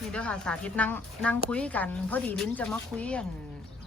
นี่เด้อค่ะสาธิตนั่งนั่งคุยกัน พอดีลิ้นจะมาคุยอัน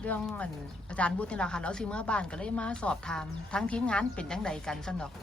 เรื่องอันอาจารย์บุตรนี่แหละค่ะแล้วสิเมื่อบ้านก็เลยมาสอบถามทั้งทีมงานเป็นจังใดกันสันดอก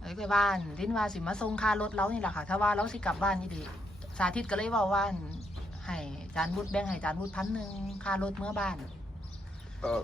เอ้ยไปบ้านลิ้นว่าสิมาส่งค่ารถเรานี่แหละค่ะ ถ้าว่าเราสิกลับบ้านนี่ดีสาธิตก็เลยเว่าว่าอันให้อาจารย์บุตรแบ่งให้อาจารย์บุตรพันหนึ่งค่ารถเมื่อบ้านเออ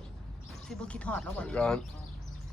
สิบ่คิดฮอดแล้วบ่เนี่ยร้าน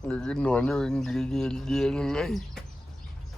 นี่นอนอยู่เย็นเย็นยังไง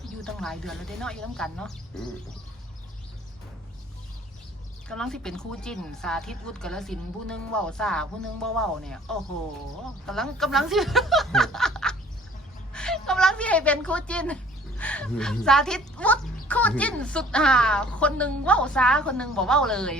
อยู่ตั้งหลายเดือนแล้วได้เนาะอยู่น้ำกันเนาะอืม กำลังที่เป็นคู่จิ้น สาธิตวุฒิกาลสินธุ์ผู้หนึงเว้าซาผู้หนึงบ่เว้าเนี่ย โอ้โหกำลังกำลังที่ กำลังที่ให้เป็นคู่จิ้น สาธิตวุฒิคู่จิ้นสุดหาคนหนึ่งเว้าซาคนหนึ่งบ่เว้าเลย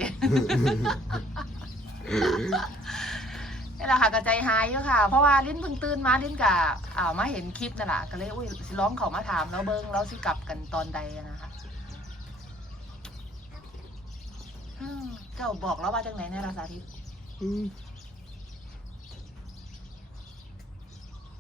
นี่แหละค่ะกระใจหายอยู่ค่ะ เพราะว่าลิ้นเพิ่งตื่นมาลิ้นกะอ่ามาเห็นคลิปนั่นแหละก็เลยอุ้ยสิร้องเขามาถามแล้วเบิ้งแล้วสิกลับกันตอนใดอะนะคะ อืมเจ้าบอกแล้วว่าจังไหนในราสาธิตอืม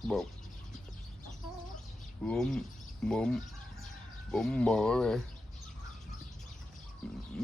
บอกผมผมผมหมอไง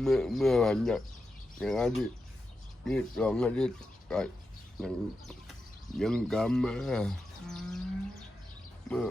เมื่อเมื่อวันจากอย่างอาทิตย์นี่สองอาทิตย์ก็ยังยังกลับมาอืมเมื่อ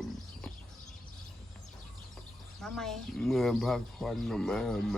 มาไหมเมื่อพักผ่อนมาไหม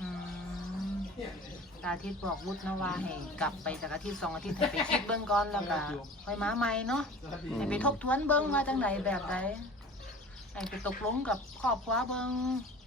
อืม สาธิตบอกวุฒินะว่าให้กลับไปจากอาทิตย์สองอาทิตย์ให้ไปคิดเบิ้งก่อนแล้วก็ค่อยมาใหม่เนาะให้ไปทบทวนเบิ้งว่าจังใดแบบใดให้ไปตกลงกับครอบครัวเบิ้ง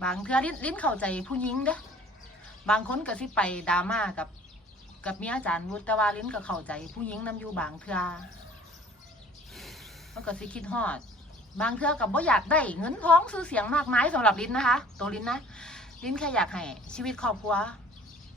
บางเทื่อลิ้นลิ้นเข้าใจผู้หญิงเด้อบางคนก็สิไปดราม่ากับ กับเมียอาจารย์วุฒิแต่ว่าลิ้นก็เข้าใจ ผู้หญิงนํอยู่บางเทื่อมันก็สิคิดฮอด บางเทื่อกับบ่อยากได้เงินท้องซื้อเสียงมากมายสำหรับลิ้นนะคะ ตัวลิ้นนะลิ้นแค่อยากให้ชีวิตครอบครัว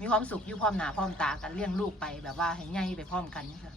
มีความสุขอยู่พร้อมหน้าพร้อมตากันเลี้ยงลูกไปแบบว่าให้ใหญ่ไปพร้อมกันนี่ค่ะ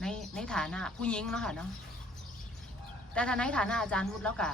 ในในฐานะ ผู้หญิงเนาะค่ะเนาะแต่ถ้าในฐานะอาจารย์วุฒิแล้วก็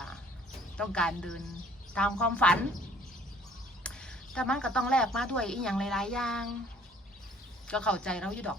ต้องการเดินตามความฝัน แต่มันก็ต้องแลกมาด้วยอีกอย่างหลายๆอย่าง ก็เข้าใจเราอยู่ดอก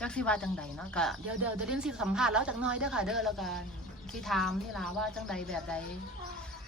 จักสิว่าจังใดเนาะก็เดี๋ยวเดี๋ยวเดี๋ยวเรียนสิสัมภาษณ์แล้วจักน้อยเด้อค่ะเด้อแล้วกัน สิถามนี่ล่ะว่าจังใดแบบใด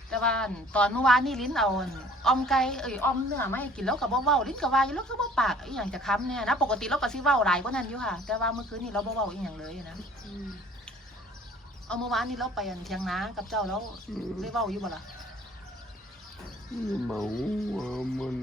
แต่ว่าอั่นตอนเมื่อวานนี่ลิ้นเอาอั่นออมไก่เอ้ยออมเนื้อไม่กินแล้วกับเว้าๆลิ้นกับว่าอยู่แล้วคือบ่ปากอีหยังจะค้ำเนี่ยนะปกติเราก็สิเว้าหลายกว่านั้นอยู่ค่ะ แต่ว่าเมื่อคืนนี่เราบ่เว้าอีหยังเลยนะเอาเมื่อวานนี่เราไปอันเทียงนากับเจ้าแล้วได้เว้าอยู่บ่ล่ะเมาว่ามัน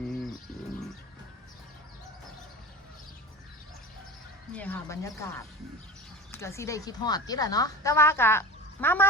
นี่ค่ะบรรยากาศก็สิได้คิดฮอดติล่ะเนาะแต่ว่าก็ มาใหม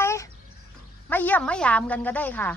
มาเยี่ยมมายามกันก็ได้ค่ะ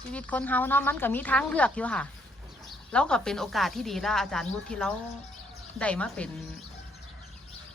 ชีวิตคนเฮาเนาะมันก็มีทางเลือกอยู่ค่ะ แล้วก็เป็นโอกาสที่ดีแล้วอาจารย์วุฒิที่เราได้มาเป็น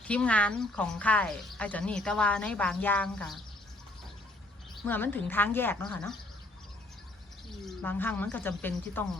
ทีมงานของค่ายอาจารย์นี่แต่ว่าในบางอย่างก็เมื่อมันถึงทางแยกเนาะค่ะเนาะบางครั้งมันก็จำเป็นที่ต้อง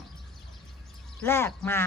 แลกมา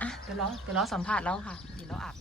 อะเดี๋ยวเราเดี๋ยวเราสัมภาษณ์แล้วค่ะเดี๋ยวเราอาบ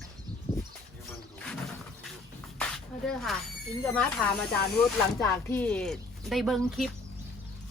มาเด้อค่ะอิงจะมาถามอาจารย์วุฒิหลังจากที่ได้เบิ้งคลิป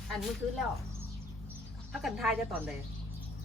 อันเมื่อคืนแล้วถ้ากันทายจะตอนใด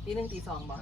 ตีหนึ่งตีสองบอก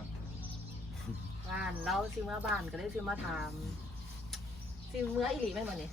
บ้านเราซิมาบ้านก็เลยซิมาถามซิเมื่ออีหลีไหมมันนี่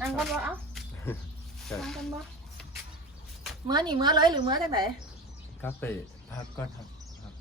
นั่งกันบ่เอ้าครับ นั่งกันบ่เมื่อนี่เมื่อเลยหรือเมื่อจังไหนก็ไปพักก่อนครับครับ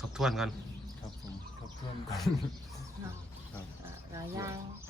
ทบทวนกันครับผมทบทวนก่อน ครับ หลายอย่างอีก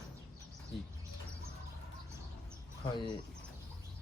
ค่อย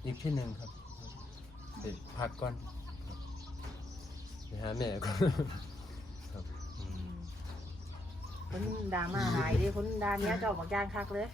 อีกที่หนึ่งครับไปพักก่อนครับไปหาแม่ก่อนครับคนดราม่าหลายเลยคนดาเนี้ยเจ้าบอกย่างคักเลย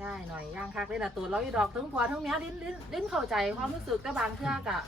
ได้หน่อยย่างคักเลยละตัวเราอยู่ดอกทั้งผัวทั้งเมียลิ้นลิ้นลิ้นเข้าใจความรู้สึกแต่บางเทื่อกะ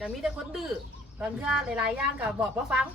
จะมีแต่คนดื้อบางเทื่อหลายๆอย่างกะบอกว่าฟัง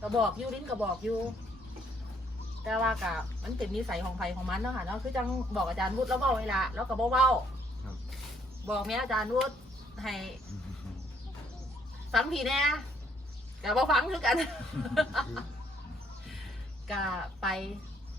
ก็บอกอยู่ลิ้นก็บอกอยู่ แต่ว่ากะมันเป็นนิสัยของไผของมันเนาะค่ะเนาะคือจังบอกอาจารย์วุฒิแล้วเบาเวลาแล้วก็บ่เบาครับ บอกแม่อาจารย์วุฒิให้ฟังผีแน่แต่บ่ฟังคือกัน ก็ไป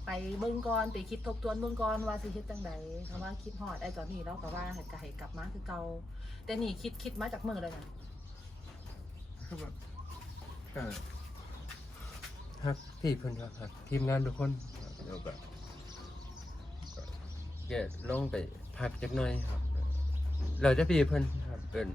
ไปเบิ่งก่อนไปคิดทบทวนเบิ่งก่อนว่าสิเฮ็ดจังใดเพราะว่าคิดฮอดไอ้จอนนี่แล้วก็ว่าให้ก็ให้กลับมาคือเก่าแต่นี่คิดคิดมาจากเมื่อเลยนะก็แบบก็ ฮักพี่เพิ่นครับฮักทีมงานทุกคนครับเดี๋ยวแบบแกลงไปพักจักหน่อยครับเราจะพี่เพิ่นครับเอิ้น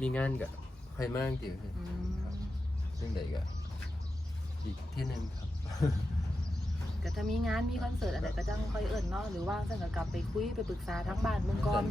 มีงานก็ค่อยมาจังซี่ครับอืมเรื่องใดก็อีกที่หนึงครับ ก็ถ้ามีงานมีคอนเสิร์ตอะไรก็จังค่อยเอิ้นเนาะหรือว่าจังก็กลับไปคุยไปปรึกษาทั้งบ้านเมืองก่อน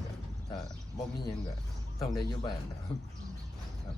ถ้าบ่มีหยังก็ต้องได้อยู่บ้านนะครับ ครับ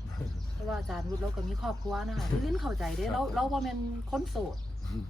เพราะว่าอาจารย์วุฒิเราก็มีครอบครัวนะคะที่ลิ้นเข้าใจเด้ครับเราเราบ่แม่นคนโสด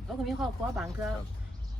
เราก็มีครอบครัวบางเทื่อครับ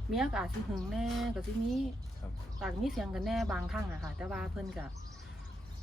เมียก็อาจสิหึงแน่ก็สิมีครับ ปากมีเสียงกันแน่บางครั้งอะค่ะ แต่ว่าเพิ่นก็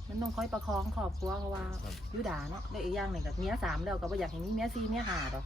มันต้องคอยประคองครอบครัวเพราะว่าครับยุดาเนาะแล้วอีกอย่างหนึ่งกับเมียสามแล้วก็บ่อยากให้มีเมียสี่เมียห้าดอก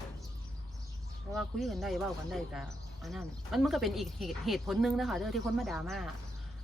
เพราะว่าคุยกันได้เว้ากันได้ก็อันนั้นมันมันก็เป็นอีกเหตุเหตุผลหนึงนะคะเด้อที่คนมาด่ามา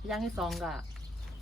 อย่างที่สองก็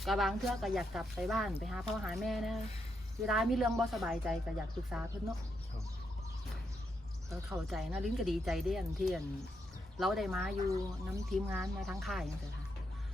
ก็บางเทื่อก็อยากกลับไปบ้านไปหาพ่อหาแม่นะ เวลามีเรื่องบ่สบายใจก็อยากปรึกษาเพิ่นเนาะครับ ก็เข้าใจนะลิ้นก็ดีใจเด้อันที่อันเราได้มาอยู่น้ำทีมงานมาทั้งค่ายจังซี่ค่ะ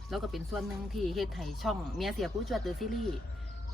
แล้วก็เป็นส่วนหนึ่งที่เฮ็ดให้ช่องเมียเสียผู้จวดเดอะซีรีส์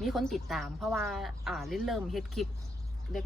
มีคนติดตาม เพราะว่าอ่าลิ้นเริ่มเฮ็ดคลิป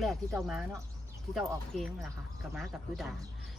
แรกๆที่เจ้ามาเนาะที่เจ้าออกเพลงนั่นแหละค่ะกับมากับยุดา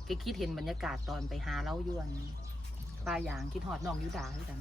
ก็คิดเห็นบรรยากาศตอนไปหาเล้ายวนปลายางคิดหอดน้องยุดาด้วยกัน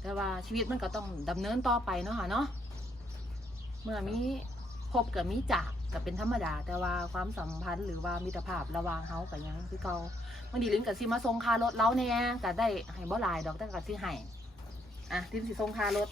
แต่ว่าชีวิตมันก็ต้องดำเนินต่อไปเนาะค่ะเนาะ เมื่อมีพบกับมีจากก็เป็นธรรมดา แต่ว่าความสัมพันธ์หรือว่ามิตรภาพระหว่างเฮากับยังคือเก่าบางทีลิ้นกับสิมาส่งคารถเล้าแหน่ก็ได้ให้บ่หลายดอกแต่ก็สิให้อะลิ้นสิส่งคารถ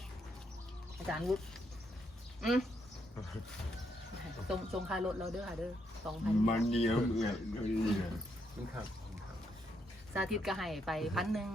อาจารย์วุฒิอืมส่งส่งคารถเราเด้อค่ะเด้อสองพันมันเดียวเอื้อยเดี๋ยวนี้คุณครับคุณครับสาธิตก็ให้ไปพันหนึ่ง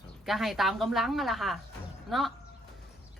ครับก็ให้ตามกำลังนั่นแหละค่ะ เนาะ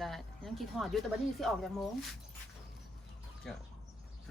ก็ยังคิดหอดอยู่แต่บัดนี้สิออกจากโมงก็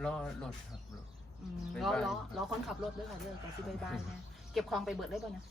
รอรถครับรถ อืมบ๊ายรอบายรอรอคนขับรถเด้อค่ะเด้อก็สิบายบายนะเก็บของไปเบิดได้ป่ะนะ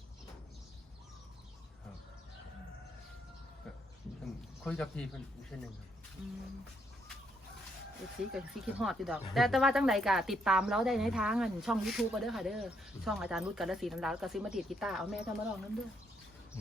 ครับก็ต้องคุยกับพี่เพิ่นอีกทีหนึงครับอืมเอฟซีกับซีคิดฮอดอยู่ดอก แต่แต่ว่าจังใดก็ติดตามเราได้ในทางอันช่อง YouTube ก็เด้อค่ะเด้อช่องอาจารย์รุดกาลสีน้ำดาวก็ซื้อมาดีดกีตาร์เอาแม่ทำมาลองน้ำเด้อ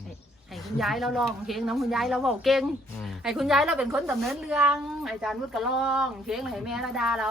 ให้ ให้คุณยายเราลองเพลงน้ำคุณยายเราเบาเก่งอืมให้คุณยายเราเป็นคนดำเนินเรื่องอาจารย์รุดก็ลองเพลงให้แม่ระดาเรา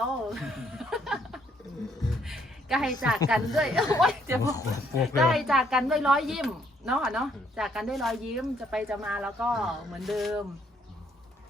ก็ให้จากกันด้วยโอ๊ยเจ็บหัวพวกก็เร็วให้จากกันด้วยรอยยิ้มเนาะเนาะจากกันด้วยรอยยิ้มจะไปจะมาแล้วก็เหมือนเดิม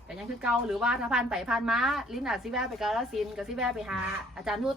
แต่ยังคือเก่าหรือว่าถ้าผ่านไปผ่านมาลิ้นอาจสิแวะไปกาลสินธุ์กับสิแวะไปหา อาจารย์นุช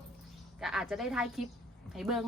ก็อาจจะได้ถ่ายคลิปให้เบิ้ง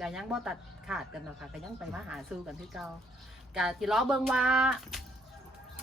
ก็ยังบ่ตัดขาดกันหรอกค่ะก็ยังไปมาหาสู้กันคือเก่า ก็ที่ล้อเบิ้งว่า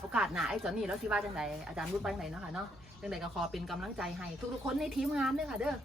โอกาสหนาไอ้จอนนี่แล้วสิว่าจังไดอาจารย์นุชไปจังไหนเนาะค่ะเนาะจังไดก็ขอเป็นกำลังใจให้ทุกๆคนในทีมงานเด้อค่ะเด้อ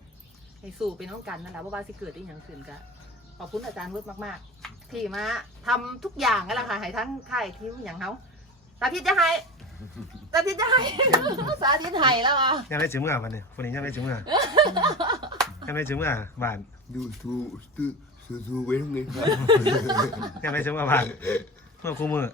ให้สู้เป็นน้องกันนั่นแหละว่าว่าสิเกิดอีหยังขึ้นก็ขอบคุณอาจารย์วุฒิมากๆ ที่มาทำทุกอย่างนั่นแหละค่ะให้ทั้งค่ายทีมอย่างเขาสาธิตจะให้สาธิตจะให้ สาธิตให้แล้วอะยังได้ถึงเมื่อวันนี้คนนี้ยังได้ถึงเมื่อ ยังได้ถึงเมื่อบ้านดูทูตู้สู้สู้ไว้ตรงนี้ครับ ยังได้ถึงเมื่อบ้านเมื่อคู่มือ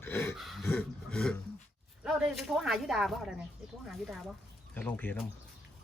เราได้โทรหายุดาบ่อะไรเนี่ยได้โทรหายุดาบ่จะลงเพจน้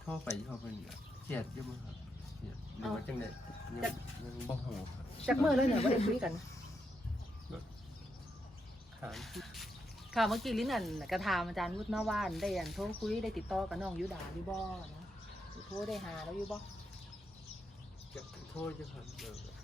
โทรไปเขาเพิ่นก็เครียดอยู่บ่ครับเครียดหรือว่าจังได๋ยังยังบ่ฮู้ครับจักมือเลยเนี่ยว่าได้คุยกันถามค่ะเมื่อกี้ลิ้นนั่นกระทามอาจารย์วุฒิเนาะว่านได้อันโทรคุยได้ติดต่อกับน้องยุดาอยู่บ่นะโทรได้หาแล้วอยู่บ่จะโทรอยู่ครับเออ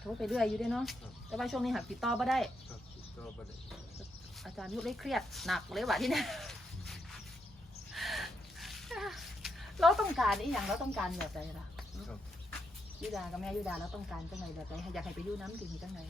โทรไปเรื่อยอยู่เด้เนาะครับ แต่ว่าช่วงนี้หักติดต่อบ่ได้ ครับติดต่อบ่ได้อาจารย์ยุทธเลยเครียดหนักเลยว่ะที่เนี่ย เราต้องการอีหยังเราต้องการแบบใดล่ะครับยุดากับแม่ยุดาเราต้องการจังไหนแบบใดอยากให้ไปอยู่น้ำถึงจังไหน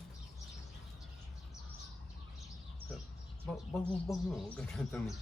บ่บ่ฮู้บ่ฮู้กันตรงนี้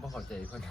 บ่เข้าใจเพิ่น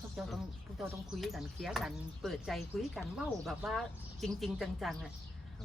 พวกเจ้าต้องพวกเจ้าต้องคุยกันเคลียร์กัน เปิดใจคุยกันเว้าแบบว่าจริง ๆ จังๆอะ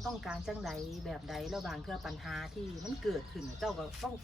ต้องการจังใดแบบใดแล้วบางเครือปัญหาที่มันเกิดขึ้นอะเจ้าก็ต้อง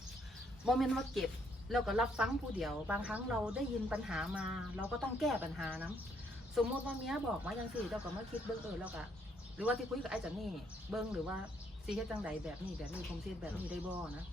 โมเมนต์ว่าเก็บแล้วก็รับฟังผู้เดียว บางครั้งเราได้ยินปัญหามา เราก็ต้องแก้ปัญหานะสมมติว่าเมียบอกมาจังสี่เจ้าก็มาคิดเบิ้งเออแล้วก็หรือว่าที่คุยกับไอ้จันนี่เบิ้งหรือว่าซีเฮ็ดจังใดแบบนี้แบบนี้ผมซีเฮ็ดแบบนี้ได้บ่นะ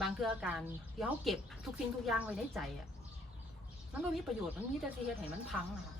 บางเครืออาการที่เขาเก็บทุกสิ่งทุกอย่างไว้ในใจอะมันไม่มีประโยชน์มันมีแต่ซีเฮ็ดให้มันพังอะค่ะ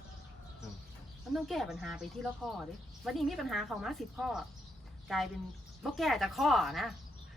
อืมมันต้องแก้ปัญหาไปที่ละข้อเด้วันนี้มีปัญหาเข้ามาสิบข้อ กลายเป็นบ่แก้จากข้อนะ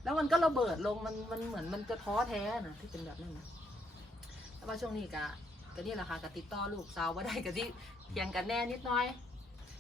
แล้วมันก็ระเบิดลงมันมันเหมือนมันจะท้อแท้นะที่เป็นแบบนั้นนะแต่ว่าช่วงนี้กะก็นี่แหละค่ะกติดต่อลูกสาวว่าได้กะที่เถียงกันแน่นิดหน่อย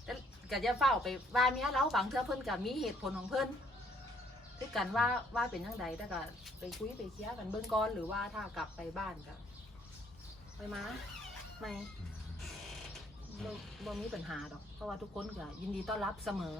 แต่กะจะเฝ้าไปว่าเมียเราบางเทื่อเพิ่นกะมีเหตุผลของเพิ่นคือกันว่าว่าเป็นยังไงแต่ก็ไปคุยไปเคลียร์กันเบื้องก่อนหรือว่าถ้ากลับไปบ้านก็ไปมาไม่บ่บ่มีปัญหาดอก เพราะว่าทุกคนก็ยินดีต้อนรับเสมอ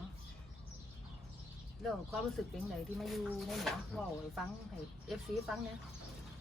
เรื่องความรู้สึกเป็นไงที่มาอยู่ในหนูเว่าให้ฟังให้เอฟซีฟังเนี่ย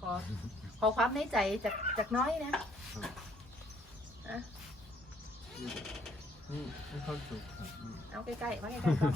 ขอขอความในใจจากจากน้อยนะอะนี่มีความสุขครับอืมเอาใกล้ๆมาใกล้ๆก่อน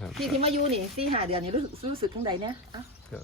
ครับที่ที่มาอยู่นี่สี่หาเดือนนี่รู้สึกรู้สึกยังไงเนี่ยอะก็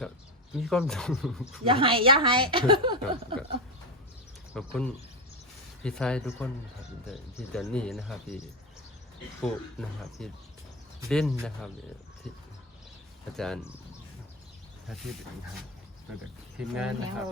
ก็มีความสุขอย่าให้อย่าให้ ครับก็ขอบคุณ พี่ชายทุกคนครับที่เจนนี่นะครับที่ปุ๊นะครับที่เล่นนะครับที่อาจารย์อาทิตย์นะครับทีมงานนะครับ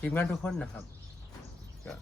ทีมงานทุกคนนะครับก็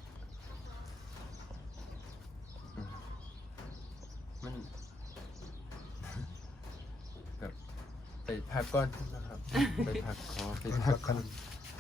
มันแบบไปพักก่อนนะครับ ไปพักขอไปพักก่อน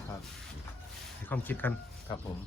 ครับให้ความคิดกันครับผม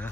ฮะ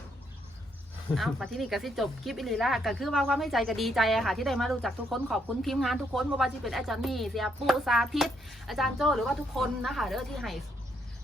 เอาปัที่นี่ก็สิจบคลิปอิลีละก็คือว่าความไม่ใจก็ดีใจอะค่ะ ที่ได้มารู้จักทุกคนขอบคุณทีมงานทุกคนไม่ว่าจะเป็นอาจารย์นี่เสียปูสาธิต อาจารย์โจหรือว่าทุกคนนะคะเด้อที่ให้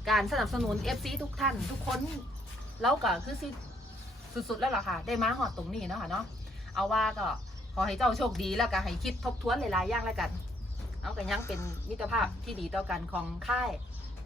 การสนับสนุน FC ทุกท่าน ทุกคนแล้วก็คือสิสุดๆแล้วล่ะค่ะ ได้มาหอดตรงนี้เนาะค่ะเนาะเอาว่าก็ขอให้เจ้าโชคดีแล้วก็ให้คิดทบทวนหลายๆอย่างแล้วกัน เอากันยังเป็นมิตรภาพที่ดีต่อกันของค่าย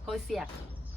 โคยเสียก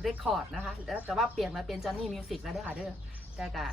เรคคอร์ดนะคะ แล้วแต่ว่าเปลี่ยนมาเป็นจอห์นนี่มิวสิกแล้วเด้อค่ะเด้อ แต่ก็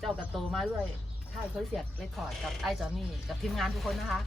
เจ้ากับโตมาด้วยค่ายโคยเสียกเรคคอร์ดกับไอ้จอห์นนี่กับทีมงานทุกคนนะคะ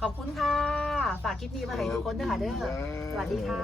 ขอบคุณค่ะ ฝากคลิปนี้มาให้ทุกคนด้วยค่ะเด้อสวัสดีค่ะ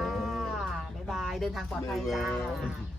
บ๊ายบาย เดินทางปลอดภัยจ้าบ๊ายบาย